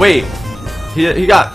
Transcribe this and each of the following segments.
Wait, he, he got...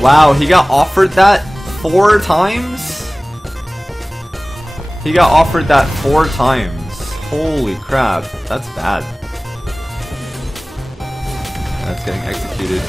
Wow, he got offered that four times? He got offered that four times. Holy crap, that's bad. That's getting executed.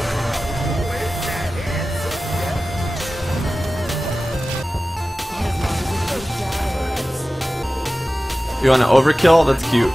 You want to overkill? That's cute.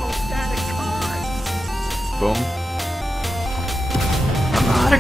Boom. Boom.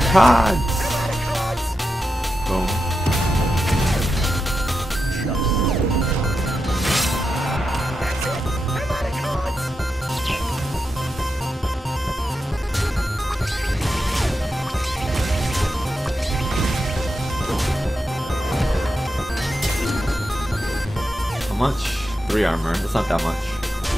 How much? Three armor. That's not that much.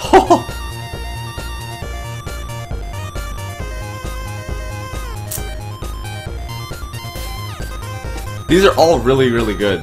These are all really, really good.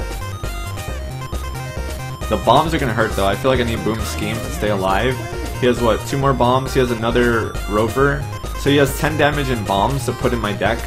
The bombs are gonna hurt though. I feel like I need Boom Scheme to stay alive. He has what, two more bombs? He has another rover. So he has 10 damage in bombs to put in my deck.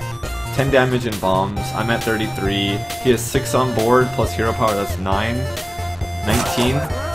10 damage in bombs. I'm at 33. He has 6 on board plus hero power, that's 9. 19.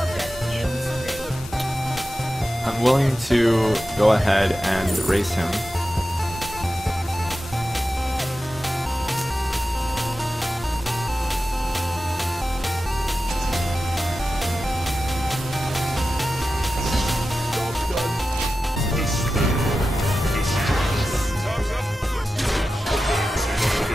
I'm willing to go ahead and race him.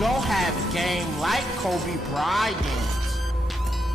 You don't have game like Kobe Bryant.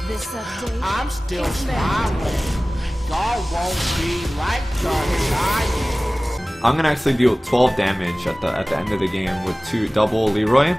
This update I'm still is meant smiling. God won't be like the Giants. I'm gonna actually deal 12 damage at the at the end of the game with two double Leeroy.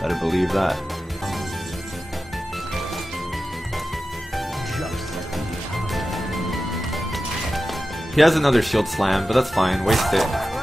Better believe that. He has another shield slam, but that's fine. Waste it.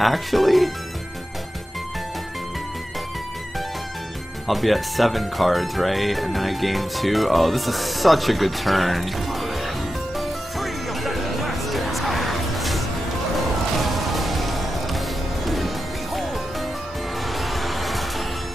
Actually, I'll be at seven cards, right? And then I gain two. Oh, this is such a good turn.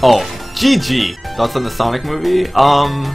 Oh, GG. Thoughts on the Sonic movie? Um,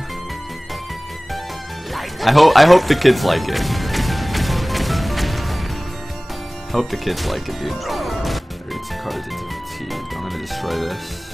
I hope I hope the kids like it. I Hope the kids like it, dude. Read some cards into fatigue. I'm gonna destroy this.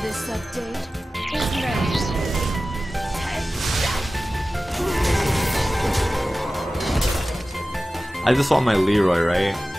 This update is meant I just want my Leeroy, right?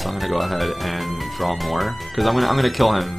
So I'm gonna go ahead and draw more because I'm gonna I'm gonna kill him.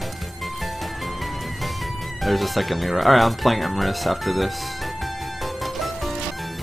There's a second Leeroy. All right, I'm playing Emeriss after this.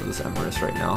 This Emeriss right now.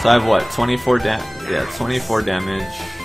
So I have what? 24 dam. Yeah, 24 damage.